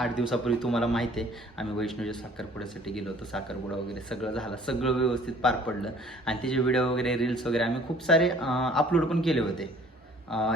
आठ दिवसापूर्वी तुम्हाला माहिती आहे आम्ही वैष्णवच्या साखरपुड्यासाठी गेलो होतो साखरपुडा वगैरे सगळं झालं सगळं व्यवस्थित पार पडलं. आणि त्याचे व्हिडिओ वगैरे रील्स वगैरे आम्ही खूप सारे अपलोड पण केले होते.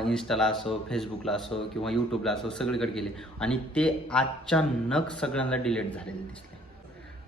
इन्स्टाला असो फेसबुकला असो किंवा यूट्यूबला असो सगळीकडे गेले. आणि ते अचानक सगळ्यांना डिलीट झालेले दिसले.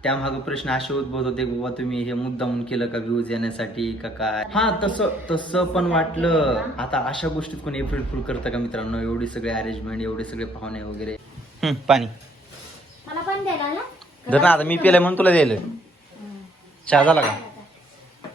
त्यामागं प्रश्न असे उद्भवत होते बाबा तुम्ही हे मुद्दामून केलं का व्ह्यूज येण्यासाठी का काय? हा तसं तसं पण वाटलं. आता अशा गोष्टीत कोणी एप्रिल फुल करतं का मित्रांनो? एवढी सगळे अरेंजमेंट एवढे सगळे पाहुणे वगैरे. पाणी. मला पण द्यायला ना. जर ना आता मी पिलं म्हणून तुला द्यायला चहा झाला का?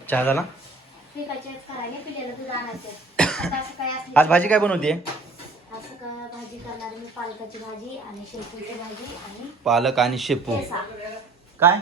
चहा झाला? पिकाचेच करायला पिलेलं दूध आणायचं आता असं काय असली आज भाजी काय बनवते असं का भाजी करणार मी? पालकाची भाजी आणि शेपूची भाजी आणि पालक आणि शेपू. ठेचा. काय?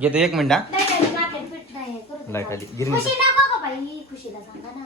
घेतो एक मिनिट हा. नाही, नाही, नाकेल पीठ नाही, करू दे. लाइट आली. गिरणी. खुशी नको का बाई? खुशीला सांगा ना.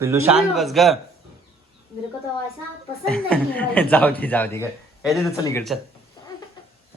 पिल्लू शांत बस ग. मेरे को तो ऐसा पसंद नहीं है बाई. जाऊ दे जाऊ दे ग. ए दे चल इकडे चल.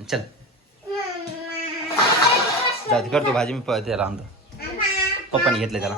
चल. जाऊ दे करतो भाजी मी प- त्याला आणतो. पप्पाने घेतलं त्याला.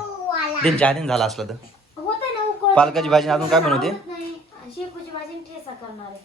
दिन चहा दिन झाला असला तर. होतं ना उकळ पालकाची भाजी अजून काय बनवते? नाही. आणि शेपूची भाजी आणि ठेचा करणार आहे.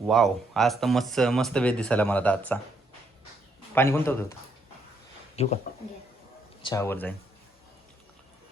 वाव आज तर मस्त मस्त वेळ दिसायला मला तर आजचा. पाणी कोणतं होतं? घेऊ का. चहावर जाईन.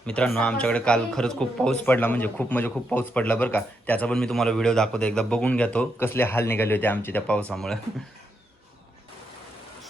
मित्रांनो आमच्याकडे काल खरंच खूप पाऊस पडला म्हणजे खूप म्हणजे खूप पाऊस पडला बरं का. त्याचा पण मी तुम्हाला व्हिडिओ दाखवतो एकदा बघून घेतो कसले हाल निघाले होते आमचे त्या पावसामुळे.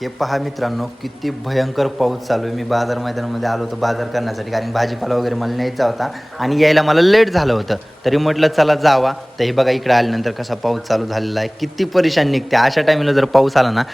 हे पहा मित्रांनो किती भयंकर पाऊस चालू आहे. मी बाजार मैदानामध्ये आलो होतो बाजार करण्यासाठी कारण भाजीपाला वगैरे मला न्यायचा होता आणि यायला मला लेट झालं होतं. तरी म्हटलं चला जावा. तर हे बघा इकडे आल्यानंतर कसा पाऊस चालू झालेला आहे. किती परेशान निघते. अशा टायमिंगला जर पाऊस आला ना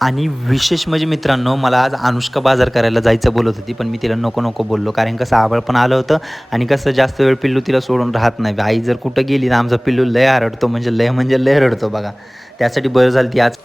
आणि विशेष म्हणजे मित्रांनो मला आज अनुष्का बाजार करायला जायचं बोलत होती पण मी तिला नको नको बोललो कारण कसं आवड पण आलं होतं आणि कसं जास्त वेळ पिल्लू तिला सोडून राहत नाही. आई जर कुठं गेली ना आमचा पिल्लू लय हरडतो म्हणजे लय म्हणजे लय रडतो बघा. त्यासाठी बरं झालं ती आज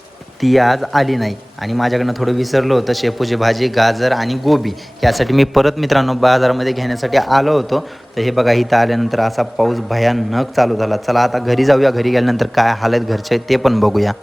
ती आज आली नाही. आणि माझ्याकडनं थोडं विसरलं होतं शेपूची भाजी गाजर आणि गोबी. यासाठी मी परत मित्रांनो बाजारामध्ये घेण्यासाठी आलो होतो. तर हे बघा इथं आल्यानंतर असा पाऊस भयानक चालू झाला. चला आता घरी जाऊया घरी गेल्यानंतर काय हालत घरचे ते पण बघूया.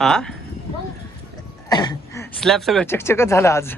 हा स्लॅब सगळं चकचकच झालं आज.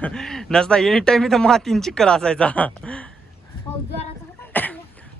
नसता एनी टाइम इथं मातीन चिखल असायचा.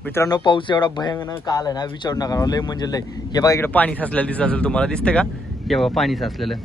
मित्रांनो पाऊस एवढा भयानक आलाय ना विचारू नका लय म्हणजे लय. हे बघा इकडे पाणी साचलेलं दिसत असेल तुम्हाला. दिसतं का? हे बघा पाणी साचलेलं.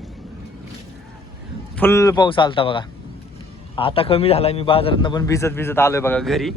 फुल पाऊस आलता बघा. आता कमी झाला मी बाजारात पण भिजत भिजत आलोय बघा घरी.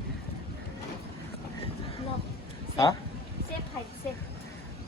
हा? आहे.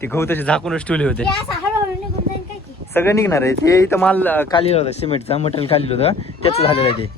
ते गहू तसे झाकूनच ठेवले होते ते असं हळूहळू निघून जाईल काय की सगळं निघणार आहे. ते इथं माल काढलेलं होतं सिमेंटचा मटेरियल काढलेलं होतं. त्याचं झालेलं आहे ते.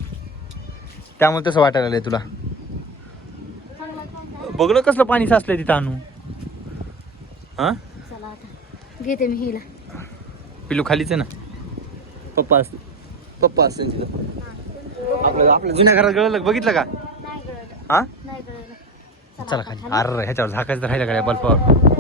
त्यामुळे तसं वाटायला लागलंय तुला. बघलं कसलं पाणी साचलंय तिथं आणू हा? घेते मी हिला. पिलू खालीच आहे ना? पप्पा असते पप्पा असते तिथं. आपलं आपल्या जुन्या घरात गळलं बघितलं का? हा? चला खाली. अरे ह्याच्यावर झाकायचं राहिलं का बल्ब?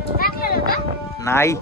टाकलेलं का? नाही.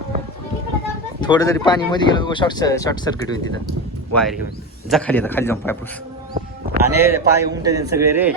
थोडं जरी पाणी मध्ये गेलं शॉर्ट शॉर्ट सर्किट होईल तिथं. वायर घेऊन जा खाली आता खाली जाऊन पायपूस आणि पाय उमटे सगळे रे.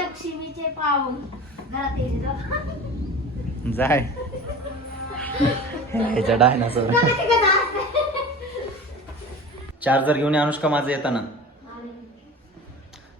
जाय. ह्याच्या डायनासोर. चार्जर घेऊन ये अनुष्का माझं येताना.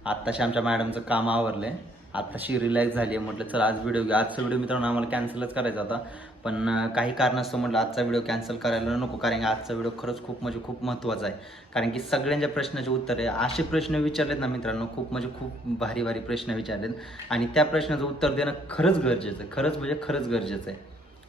आत्ताशी आमच्या मॅडमचं काम आवरलंय. आत्ताशी रिलॅक्स झाली आहे म्हटलं चला आज व्हिडिओ घ्या आजचा व्हिडिओ मित्रांनो आम्हाला कॅन्सलच करायचा होता. पण काही कारणास्तव म्हटलं आजचा व्हिडिओ कॅन्सल करायला नको कारण की आजचा व्हिडिओ खरंच खूप म्हणजे खूप महत्त्वाचा आहे. कारण की सगळ्यांच्या प्रश्नाचे उत्तर आहे. असे प्रश्न विचारलेत ना मित्रांनो खूप म्हणजे खूप भारी भारी प्रश्न विचारलेत. आणि त्या प्रश्नाचं उत्तर देणं खरंच गरजेचं आहे. खरंच म्हणजे खरंच गरजेचं आहे.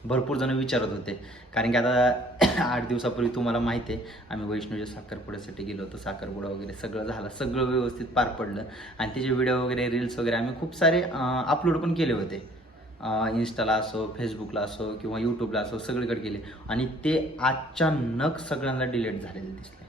भरपूर जण विचारत होते. कारण की आता आठ दिवसापूर्वी तुम्हाला माहिती आहे आम्ही वैष्णवच्या साखरपुड्यासाठी गेलो होतो. साखरपुडा वगैरे सगळं झालं सगळं व्यवस्थित पार पडलं. आणि त्याचे व्हिडिओ वगैरे रील्स वगैरे आम्ही खूप सारे अपलोड पण केले होते. इन्स्टाला असो फेसबुकला असो किंवा यूट्यूबला असो सगळीकडे गेले. आणि ते अचानक सगळ्यांना डिलीट झालेले दिसले.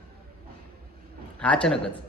अचानकच.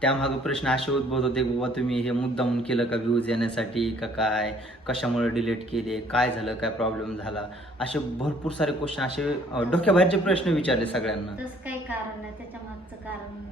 त्यामागं प्रश्न असे उद्भवत होते की बाबा तुम्ही हे मुद्दामून केलं का व्ह्यूज येण्यासाठी का काय कशामुळे डिलीट केले काय झालं काय प्रॉब्लेम झाला? असे भरपूर सारे क्वेश्चन असे डोक्याबाहेरचे प्रश्न विचारले सगळ्यांना. काय काही कारण नाही त्याच्या मागचं कारण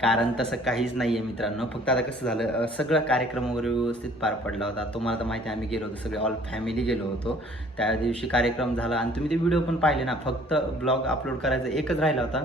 कारण तसं काहीच नाही आहे मित्रांनो. फक्त आता कसं झालं सगळा कार्यक्रम वगैरे व्यवस्थित पार पडला होता. तुम्हाला तर माहिती आम्ही गेलो होतो सगळे ऑल फॅमिली गेलो होतो. त्या दिवशी कार्यक्रम झाला आणि तुम्ही ते व्हिडिओ पण पाहिले ना. फक्त ब्लॉग अपलोड करायचा एकच राहिला होता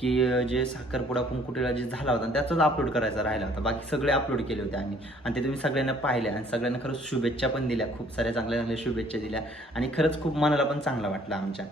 की जे साखरपुडा कुंकुटीला जे झाला होता त्याचाच अपलोड करायचा राहिला होता. बाकी सगळे अपलोड केले होते आम्ही. आणि ते तुम्ही सगळ्यांना पाहिले आणि सगळ्यांना खरंच शुभेच्छा पण दिल्या. खूप साऱ्या चांगल्या चांगल्या शुभेच्छा दिल्या. आणि खरंच खूप मनाला पण चांगला वाटला आमच्या.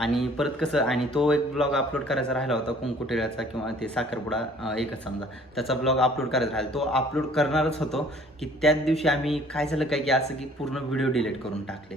आणि परत कसं आणि तो एक ब्लॉग अपलोड करायचा राहिला होता कुंकुटेळ्याचा किंवा ते साखरपुडा एकच समजा. त्याचा ब्लॉग अपलोड करायचा राहिला. तो अपलोड करणारच होतो की त्याच दिवशी आम्ही काय झालं काय की असं की पूर्ण व्हिडिओ डिलीट करून टाकले.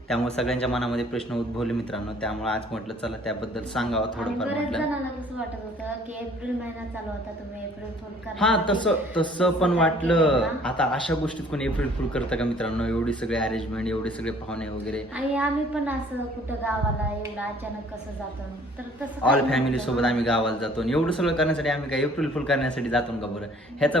त्यामुळे सगळ्यांच्या मनामध्ये प्रश्न उद्भवले मित्रांनो. त्यामुळे आज म्हटलं चला त्याबद्दल सांगावं थोडंफार म्हटलं. जणांना कसं वाटत होतं की एप्रिल महिना चालू होता तुम्ही एप्रिल फुल हा तसं तसं पण वाटलं. आता अशा गोष्टीत कोणी एप्रिल फुल करतं का मित्रांनो? एवढी सगळे अरेंजमेंट एवढे सगळे पाहुणे वगैरे. आणि आम्ही पण असं कुठं गावाला एवढं अचानक कसं जातो? तर तसं ऑल फॅमिली. सोबत आम्ही गावाला जातो. एवढं सगळं करण्यासाठी आम्ही काय एप्रिल फुल करण्यासाठी जातो का बरं? ह्याचा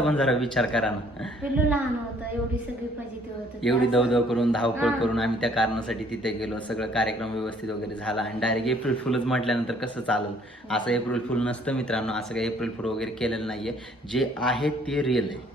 पण जरा विचार करा ना. पिल्लू लहान होतं एवढी सगळी फजिती होत. एवढी दवदव करून धावपळ. करून आम्ही त्या कारणासाठी तिथे गेलो सगळं कार्यक्रम व्यवस्थित वगैरे झाला आणि डायरेक्ट एप्रिल फुलच म्हटल्यानंतर कसं चालेल? असं एप्रिल फुल नसतं मित्रांनो असं काही एप्रिल फुल वगैरे केलेलं नाहीये. जे आहे ते रिअल आहे.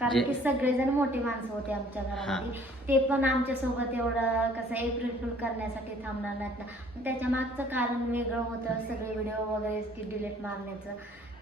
कारण की सगळेजण मोठे माणसं होते आमच्या घरामध्ये. ते पण आमच्यासोबत एवढं कसं एप्रिल फुल करण्यासाठी थांबणार नाहीत ना. त्याच्या मागचं कारण वेगळं होतं सगळे व्हिडिओ वगैरे डिलीट मारण्याचं.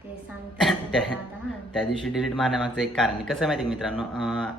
ते सांगते त्या दिवशी डिलीट मारण्यामागचं एक कारण. कसं माहिती मित्रांनो?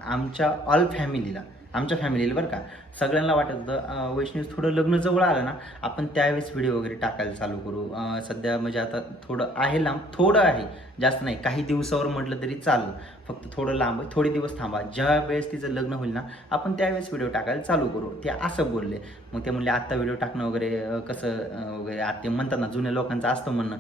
आमच्या ऑल फॅमिलीला आमच्या फॅमिलीला बरं का. सगळ्यांना वाटत होतं वैष्णवी थोडं लग्न जवळ आलं ना आपण त्यावेळेस व्हिडिओ वगैरे टाकायला चालू करू. सध्या म्हणजे आता थोडं आहे लांब थोडं आहे जास्त नाही. काही दिवसावर म्हटलं तरी चालेल फक्त थोडं लांब थोडे दिवस थांबा. ज्या वेळेस तिचं लग्न होईल ना आपण त्यावेळेस व्हिडिओ टाकायला चालू करू. ते असं बोलले. मग ते म्हणले आत्ता व्हिडिओ टाकणं वगैरे कसं वगैरे आता ते म्हणतात ना जुन्या लोकांचं असतं म्हणणं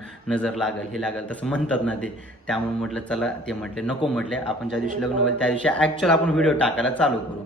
नजर लागल हे लागल तसं म्हणतात ना ते. त्यामुळे म्हटलं चला. ते म्हटले नको म्हटले. आपण ज्या दिवशी लग्न होईल त्या दिवशी ॲक्च्युअल आपण व्हिडिओ टाकायला चालू करू.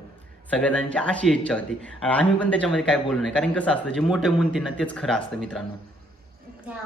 सगळ्या जणांची अशी इच्छा होती. आणि आम्ही पण त्याच्यामध्ये काय बोललो नाही. कारण कसं असतं जे मोठे म्हणतील ना तेच खरं असतं मित्रांनो.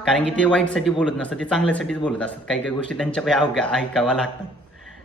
कारण की ते वाईटसाठी बोलत नसतात ते चांगल्यासाठीच बोलत असतात. काही काही गोष्टी त्यांच्या पायी अवघ्या ऐकाव्या लागतात.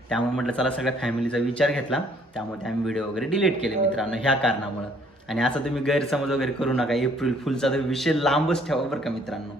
त्यामुळे म्हटलं चला सगळ्या फॅमिलीचा विचार घेतला. त्यामुळे आम्ही व्हिडिओ वगैरे डिलीट केले मित्रांनो ह्या कारणामुळं. आणि असं तुम्ही गैरसमज वगैरे करू नका. एप्रिल फुलचा तर विषय लांबच ठेवा बरं का मित्रांनो.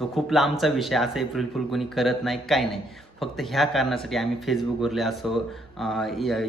तो खूप लांबचा विषय असं एप्रिल फुल कोणी करत नाही काय नाही. फक्त ह्या कारणासाठी आम्ही फेसबुकवरले असो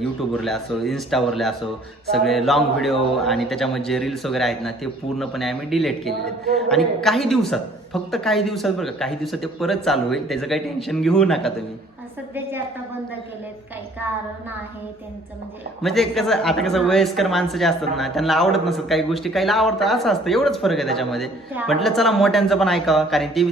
यूट्यूबवरले असो इन्स्टावरले असो सगळे लॉंग व्हिडिओ आणि त्याच्यामध्ये जे रील्स वगैरे आहेत ना ते पूर्णपणे आम्ही डिलीट केलेले आहेत. आणि काही दिवसात फक्त काही दिवसात बरं का काही दिवसात ते परत चालू होईल त्याचं काही टेन्शन घेऊ नका तुम्ही. सध्याचे आता बंद केलेत काही कारण आहे त्यांचं म्हणजे म्हणजे कसं आता कसं वयस्कर माणसं जे असतात ना त्यांना आवडत नसतात काही गोष्टी काहीला आवडतात असं असतं एवढंच फरक आहे त्याच्यामध्ये. म्हटलं चला मोठ्यांचं पण ऐकावं कारण ते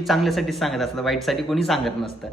चांगल्यासाठी सांगत असतात वाईटसाठी कोणी सांगत नसतं.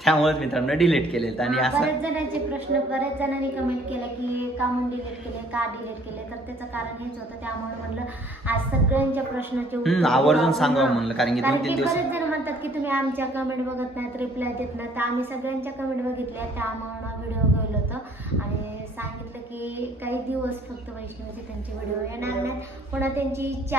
त्यामुळे मित्रांनो डिलीट केलेत आणि असं बऱ्याच जणांचे प्रश्न बऱ्याच जणांनी कमेंट केलं की का म्हणून डिलीट केले का डिलीट केले तर त्याचं कारण हेच होतं त्यामुळे म्हणलं आज सगळ्यांच्या प्रश्नाचे उत्तर हम्म, आवर्जून. सांगावं. म्हणलं, कारण की दोन-तीन की दिवस- बरेच जण म्हणतात की तुम्ही आमच्या कमेंट बघत नाहीत रिप्लाय देत नाही तर आम्ही सगळ्यांच्या कमेंट बघितल्या त्यामुळे व्हिडिओ गेलो होतो आणि सांगितलं की काही दिवस फक्त वैष्णवीचे त्यांचे व्हिडिओ येणार नाहीत पुन्हा त्यांची इच्छा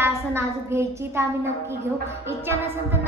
असं नाजूक घ्यायची तर आम्ही नक्की घेऊ इच्छा नसेल तर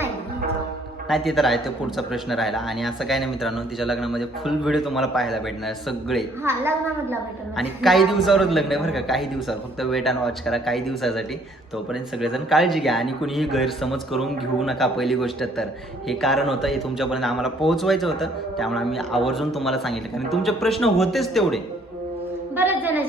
नाही ते तर आहे तो पुढचा प्रश्न राहिला. आणि असं काही नाही मित्रांनो तिच्या लग्नामध्ये फुल व्हिडिओ तुम्हाला पाहायला भेटणार आहे, सगळे. हा लग्नामधला भेटेल आणि काही दिवसावरच लग्न आहे बरं का काही दिवसावर फक्त वेट अँड वॉच करा काही दिवसासाठी. तोपर्यंत सगळेजण काळजी घ्या आणि कुणीही गैरसमज करून घेऊ नका पहिली गोष्ट तर. हे कारण होतं हे तुमच्यापर्यंत आम्हाला पोहोचवायचं होतं त्यामुळे आम्ही आवर्जून तुम्हाला सांगितलं. कारण तुमचे प्रश्न होतेच तेवढे.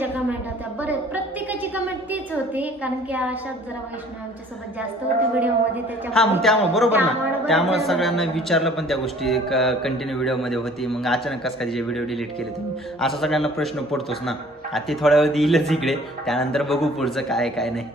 जणांच्या कमेंट होत्या. बरेच प्रत्येकाची कमेंट तीच होती कारण की अशाच जरा वैष्णव आमच्यासोबत जास्त होती व्हिडिओमध्ये हा मग त्यामुळे बरोबर ना. त्यामुळे सगळ्यांना विचारलं पण त्या गोष्टी कंटिन्यू व्हिडिओमध्ये होती. मग अचानक कसं काय तिचे व्हिडिओ डिलीट केले तुम्ही? असा सगळ्यांना प्रश्न पडतोच ना. आता ते थोड्या वेळ येईलच इकडे. त्यानंतर बघू पुढचं काय काय नाही.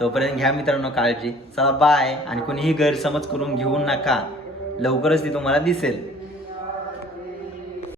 तोपर्यंत घ्या मित्रांनो काळजी. चला बाय आणि कोणीही गैरसमज करून घेऊ नका. लवकरच ती तुम्हाला दिसेल.